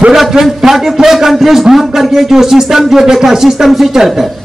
पूरा थर्टी फोर कंट्रीज़ घूम करके जो सिस्टम जो देखा सिस्टम से चलता है।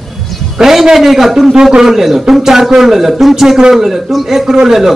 कहीं नहीं देगा, तुम दो करोड़ ले लो, तुम चार करोड़ ले लो, तुम छह करोड़ ले लो, तुम एक करोड़ ले लो।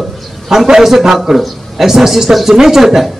हमको ऐसे भाग करो। ऐसा सिस्टम से नहीं चलता है।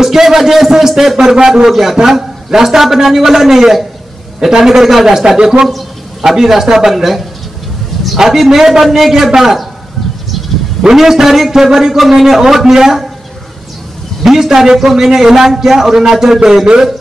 उसके वजह से स्टेप बर्बाद हो गया था। रास्ता बनाने वाला नहीं है। ईटानगर का रास्ता देखो। अभी रास्ता बन रहा है। अभी मैं बनने के बाद उन्नीस तारीख फरवरी को मैंने वोट लिया। बीस तारीख को मैंने ऐलान किया अरुणाचल में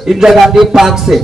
इंदिरा गांधी पार्क से।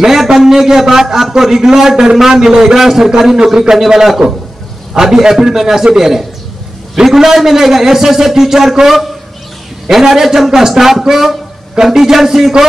मैं बनने के बाद आपको रेगुलर दरमा मिलेगा सरकारी नौकरी करने वाला को। अभी अप्रैल महीना से दे रहे हैं। रेगुलर मिलेगा एसएसए टीचर को एनआरएचएम का स्टाफ को कंटीजेंसी को,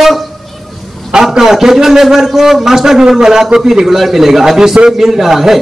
आपका कैजुअल लेबर को मास्टर ड्यूल वाला को भी रेगुलर मिलेगा। अभी से मिल रहा है।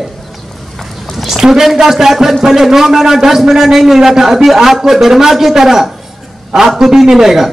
स्टूडेंट का स्टाइपेंड पहले नौ महीना, दस महीना नहीं मिल रहा था। अभी आपको दरमा की तरह आपको भी मिलेगा।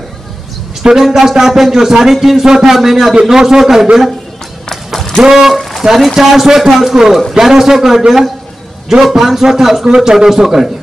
स्टूडेंट का स्टाइपेंड जो साढ़े तीन सौ था, मैंने अभी नौ सौ कर दिया। जो साढ़े चार सौ था, उसको ग्यारह सौ कर दिया। जो पाँच सौ था, उसको चौदह सौ कर दिया।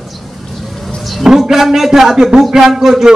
बुक ग्रांट नहीं था, अभी बुक ग्रांट को जो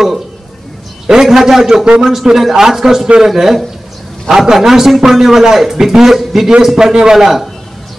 एक हज़ार जो कॉमन स्टूडेंट आर्ट्स का स्टूडेंट है, आपका नर्सिंग पढ़ने वाला बीडीएस पढ़ने वाला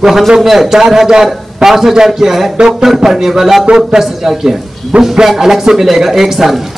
को हम लोग ने चार हज़ार, पाँच हज़ार किया है डॉक्टर पढ़ने वाला को दस हज़ार किया है। बुक ग्रांट अलग से मिलेगा एक साल में।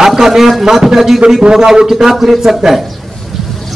आपका माँ पिताजी गरीब होगा, वो किताब खरीद सकता है।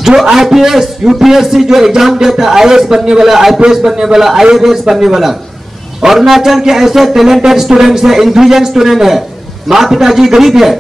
जो आईपीएस यूपीएससी जो एग्ज़ाम देता है आईएएस बनने वाला आईपीएस बनने वाला आईएएस बनने वाला अरुणाचल के ऐसे टैलेंटेड स्टूडेंट्स है इंटेलिजेंट स्टूडेंट है। माँ पिताजी गरीब है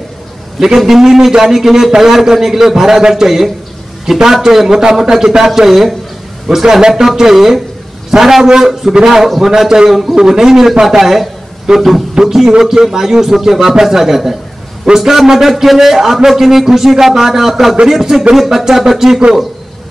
लेकिन दिल्ली में जाने के लिए तैयार करने के लिए भाड़ा घर चाहिए किताब चाहिए मोटा मोटा किताब चाहिए उसका लैपटॉप चाहिए सारा वो सुविधा होना चाहिए उनको वो नहीं मिल पाता है तो दु, दुखी होके मायूस होके वापस आ जाता है। उसका मदद के लिए आप लोग के लिए खुशी का बात आपका गरीब से गरीब बच्चा बच्ची को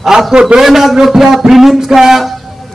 आपको दो लाख रुपया प्रीलिम्स का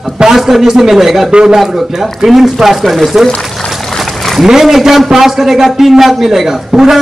पास करने से मिलेगा दो लाख रुपया प्रीलिम्स पास करने से। मेन एग्ज़ाम पास करेगा, तीन लाख मिलेगा। पूरा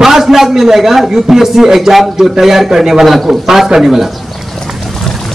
पाँच लाख मिलेगा यूपीएससी एग्ज़ाम जो तैयार करने वाला को पास करने वाला।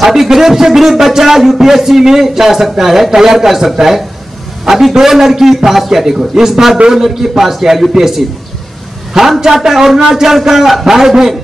अभी गरीब से गरीब बच्चा यूपीएससी में जा सकता है, तैयार कर सकता है। अभी दो लड़की पास किया, देखो, इस बार दो लड़की पास किया यूपीएससी हम चाहते हैं अरुणाचल का भाई बहन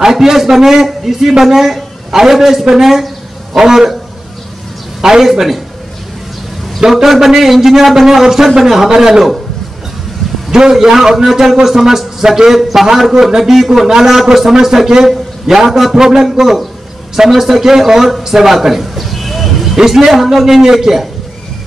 आईपीएस बने डीसी बने आईएफएस बने और आईएएस बने, डॉक्टर बने, इंजीनियर बने, अफसर बने हमारा लोग। जो यहाँ अरुणाचल को समझ सके, पहाड़ को, नदी को, नाला को समझ सके, यहाँ का प्रॉब्लम को समझ सके और सेवा करे। इसलिए हम लोग ने ये किया।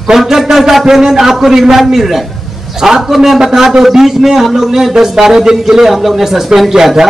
कॉन्ट्रैक्टर का पेमेंट आपको रेगुलर मिल रहा है। आपको मैं बता दो, बीच में हम लोग ने 10-12 दिन के लिए हम लोग ने सस्पेंड किया था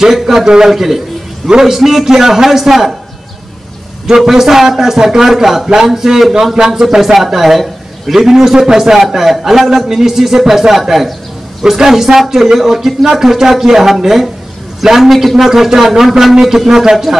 चेक का ड्रोवल के लिए। वो इसलिए किया, हर साल जो पैसा आता है सरकार का प्लान से नॉन प्लान से पैसा आता है रेवेन्यू से पैसा आता है अलग अलग मिनिस्ट्री से पैसा आता है, उसका हिसाब चाहिए और कितना खर्चा किया हमने प्लान में कितना खर्चा नॉन प्लान में कितना खर्चा,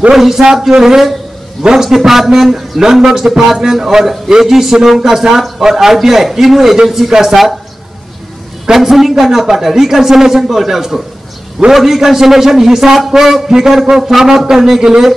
वो हिसाब जो है works department non works department और एजी शिलोंग का साथ और आरबीआई तीनों एजेंसी का साथ कंसलिंग करना पड़ता है रिकंसिलेशन बोलते हैं उसको। वो रिकंसिलेशन हिसाब को फिगर को फॉर्म अप करने के लिए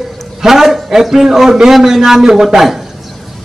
हर अप्रैल और मई महीना में होता है।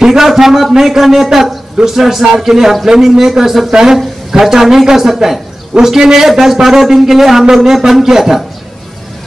फिगर फॉर्म अप नहीं करने तक दूसरे साल के लिए हम प्लानिंग नहीं कर सकता है, खर्चा नहीं कर सकता है। उसके लिए 10-12 दिन के लिए हम लोग ने बंद किया था।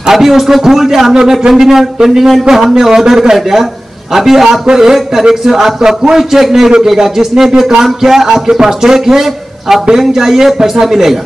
अभी उसको खोल दिया, हम लोग ने ट्वेंटी नाइन को हमने ऑर्डर कर दिया। अभी आपको एक तारीख से आपका कोई चेक नहीं रुकेगा। जिसने भी काम किया, आपके पास चेक है। आप बैंक जाइए, पैसा मिलेगा।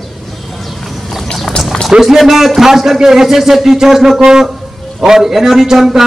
तो इसलिए मैं खास करके ऐसे ऐसे टीचर्स लोग को और एनआरएचएम का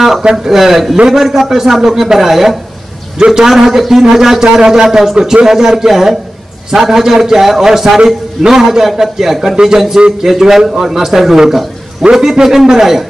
लेबर का पैसा हम लोग ने बढ़ाया, जो चार हज़ार, तीन हज़ार, चार हज़ार था, उसको छह हज़ार किया है, सात हज़ार किया है और साढ़े नौ हज़ार तक किया है कंटीजेंसी कैजुअल और मास्टर रोल का। वो भी पेमेंट बढ़ाया।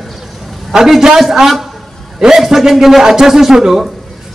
अभी जस्ट आप एक सेकेंड के लिए अच्छा से सुनो,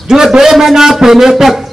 जो दो महीना पहले तक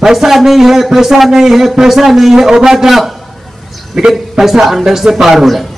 पैसा नहीं है, पैसा नहीं है, पैसा नहीं है ओवरड्राफ्ट लेकिन पैसा अंदर से पार हो रहा है।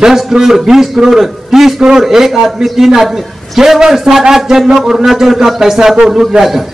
दस करोड़, बीस करोड़, तीस करोड़, एक आदमी, तीन आदमी, केवल सात, आठ जन लोग अरुणाचल का पैसा को लूट रहा था।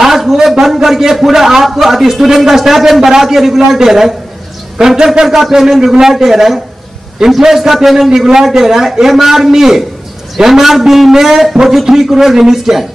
आज वो बंद करके पूरा आपको अभी स्टूडेंट का स्टाइपेंड बढ़ा के रेगुलर दे रहा है। कंट्रैक्टर का पेमेंट रेगुलर दे रहा है। इंप्लॉयज का पेमेंट रेगुलर दे रहा है। एमआर में एमआर बिल में 43 करोड़ रिलीज़ किया है।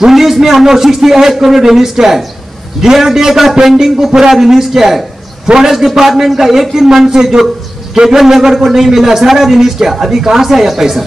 पुलिस में हम लोग 68 करोड़ रिलीज़ किया है। डीआरडीए का पेंडिंग को पूरा रिलीज़ किया है। फॉरेस्ट डिपार्टमेंट का 18 मंथ से जो कैजुअल लेबर को नहीं मिला, सारा रिलीज़ किया। अभी कहाँ से आया पैसा?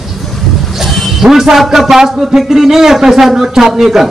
फूल साहब का पासपोर्ट फैक्ट्री नहीं है, पैसा नोट छापने का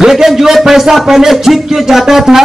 लेकिन जो पैसा पहले छिप के जाता था,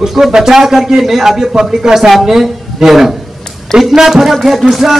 उसको बचा करके मैं अभी पब्लिक का सामने दे रहा हूँ। इतना फ़र्क है दूसरा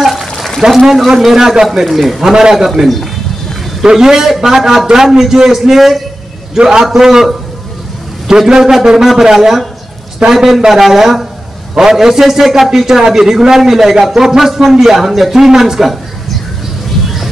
गवर्नमेंट और मेरा गवर्नमेंट में, हमारा गवर्नमेंट में। तो ये बात आप जान लीजिए, इसलिए जो आपको कैजुअल का दरमा बढ़ाया स्टाइपेंड बढ़ाया और एस का टीचर अभी रेगुलर मिलेगा कोफस फंड दिया हमने थ्री मंथ्स का।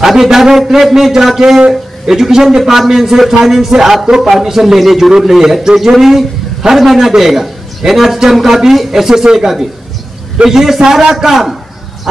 अभी डायरेक्टरेट में जाके एजुकेशन डिपार्टमेंट से फाइनेंस से आपको परमिशन लेने ज़रूर नहीं है। ट्रेजरी हर महीना देगा। एनआरएचएम का भी एसएसए का भी। तो ये सारा काम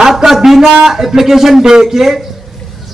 आपका बिना एप्लीकेशन दे के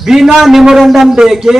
बिना मेमोरेंडम दे के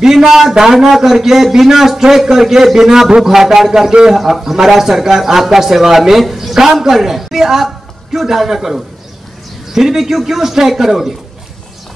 बिना धारणा करके, बिना स्ट्राइक करके, बिना भूख हड़ताल करके हमारा सरकार आपका सेवा में काम कर रहा है। आप क्यों धारणा करोगे? फिर भी क्यों क्यों स्ट्राइक करोगे?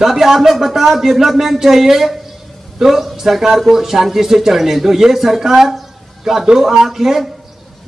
तो अभी आप लोग बताओ डेवलपमेंट चाहिए तो सरकार को शांति से चढ़ने दो। ये सरकार का दो आँख है,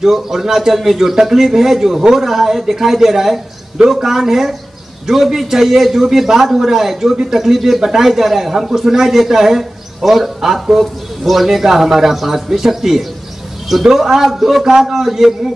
जो अरुणाचल में जो तकलीफ़ है, जो हो रहा है, दिखाई दे रहा है, दो कान है। जो भी चाहिए, जो भी बात हो रहा है, जो भी तकलीफें बताया जा रहा है, हमको सुनाई देता है। और आपको बोलने का हमारा पास भी शक्ति है। तो दो आँख दो कान और ये मुँह,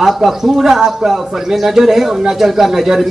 आपका पूरा आपका ऊपर में नज़र है अरुणाचल का नज़र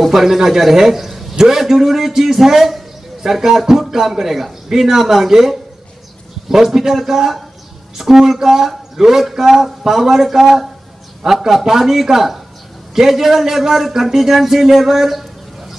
ऊपर में नज़र है। जो ज़रूरी चीज़ है, सरकार खुद काम करेगा, बिना मांगे। हॉस्पिटल का, स्कूल का, रोड का, पावर का, आपका पानी का केजुअल लेबर कंटीजेंसी लेबर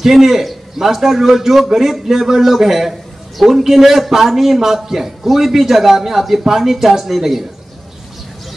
के लिए मास्टर रोल जो गरीब लेबर लोग हैं उनके लिए पानी माफ़ किया है। कोई भी जगह में आप ये पानी चार्ज नहीं लगेगा।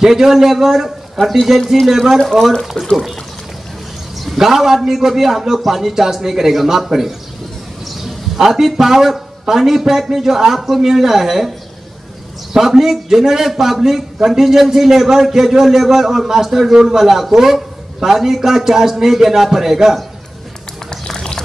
कैजुअल लेबर कंटीजेंसी लेबर और उसको। गाँव आदमी को भी हम लोग पानी चार्ज नहीं करेगा, माफ़ करेगा। अभी पावर, पानी पैक में जो आपको मिल रहा है public general public contingency labour casual labour और मास्टर रोल वाला को पानी का चार्ज नहीं देना पड़ेगा।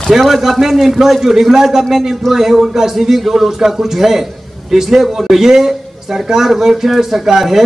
केवल गवर्नमेंट एम्प्लॉय जो रेगुलर गवर्नमेंट एम्प्लॉय है, उनका सिविक रोल उसका कुछ है। तो इसलिए वो ये सरकार वेलफेयर सरकार है।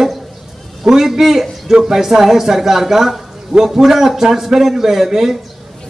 कोई भी जो पैसा है सरकार का, वो पूरा ट्रांसपेरेंट वे में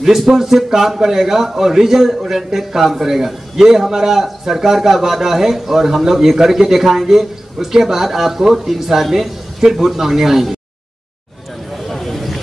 रिस्पॉन्सिव काम करेगा और रिज़ल्ट ओरिएंटेड काम करेगा। ये हमारा सरकार का वादा है और हम लोग ये करके दिखाएँगे। उसके बाद आपको तीन साल में फिर वोट मांगने आएँगे।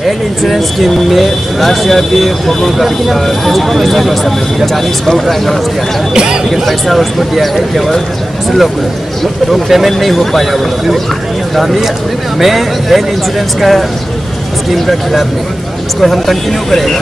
हेल्थ इंश्योरेंस स्कीम में लास्ट ईयर भी लोगों का चालीस करोड़ का अनाउंस किया था, लेकिन पैसा उसको दिया है केवल सोलह को तो पेमेंट नहीं हो पाया वो लोग तो मैं हेल्थ इंश्योरेंस का स्कीम का खिलाफ नहीं उसको हम कंटिन्यू करेंगे।